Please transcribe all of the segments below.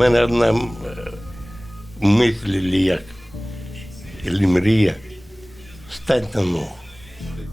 мене одна е, мисль, як, мрія, стать на ногу.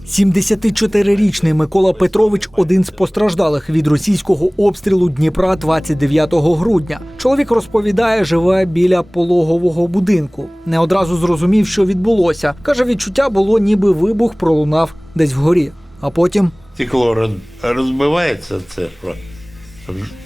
74-річний Микола Петрович один з постраждалих від російського обстрілу Дніпра 29 грудня. Чоловік розповідає, живе біля пологового будинку. Не одразу зрозумів, що відбулося. Каже, відчуття було, ніби вибух пролунав десь вгорі. А потім Стекло розбивається, це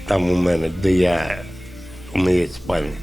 там у мене, де я у моєї спальні.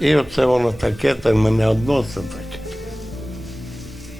І оце воно таке, то мене одно це таке.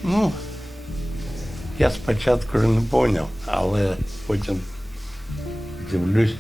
Ну, я спочатку ж не зрозумів, але потім дивлюсь,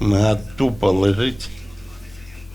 нога тупо лежить.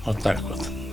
Отак от.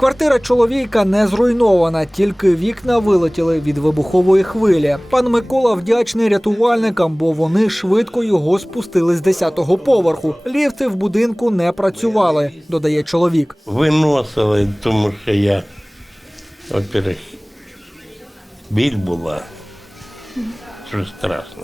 Квартира чоловіка не зруйнована, тільки вікна вилетіли від вибухової хвилі. Пан Микола вдячний рятувальникам, бо вони швидко його спустили з 10-го поверху. Ліфти в будинку не працювали, додає чоловік. Виносили, тому що я, во-первых, біль була, що страшно.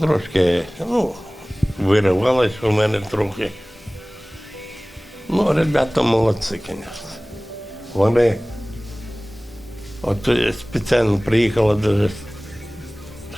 Трошки, ну, виривалось у мене трохи. Ну, ребята молодці, звісно. Вони от спеціально приїхала дуже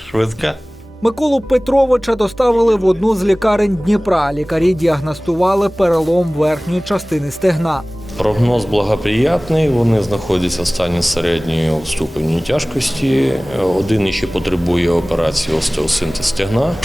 швидка. Миколу Петровича доставили в одну з лікарень Дніпра. Лікарі діагностували перелом верхньої частини стегна. Прогноз благоприятний. Вони знаходяться в стані середньої ступені тяжкості. Один іще потребує операції остеосинтез стегна.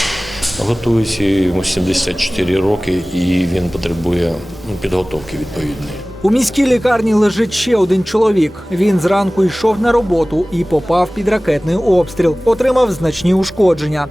Готується йому 74 роки, і він потребує ну, підготовки відповідної. У міській лікарні лежить ще один чоловік. Він зранку йшов на роботу і попав під ракетний обстріл. Отримав значні ушкодження.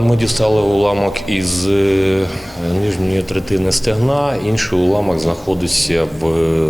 Ми дістали уламок із е, нижньої третини стегна, інший уламок знаходиться в е,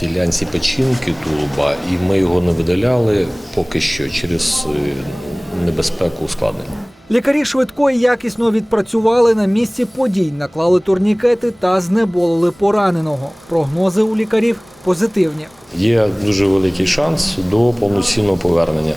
ділянці печінки тулуба, і ми його не видаляли поки що через е, небезпеку ускладнень. Лікарі швидкої якісно відпрацювали на місці подій, наклали турнікети та знеболили пораненого. Прогнози у лікарів позитивні. Є дуже великий шанс до повноцінного повернення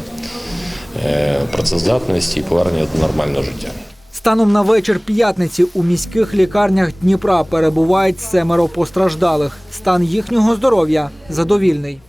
е, працездатності і повернення до нормального життя. Станом на вечір п'ятниці у міських лікарнях Дніпра перебувають семеро постраждалих. Стан їхнього здоров'я задовільний.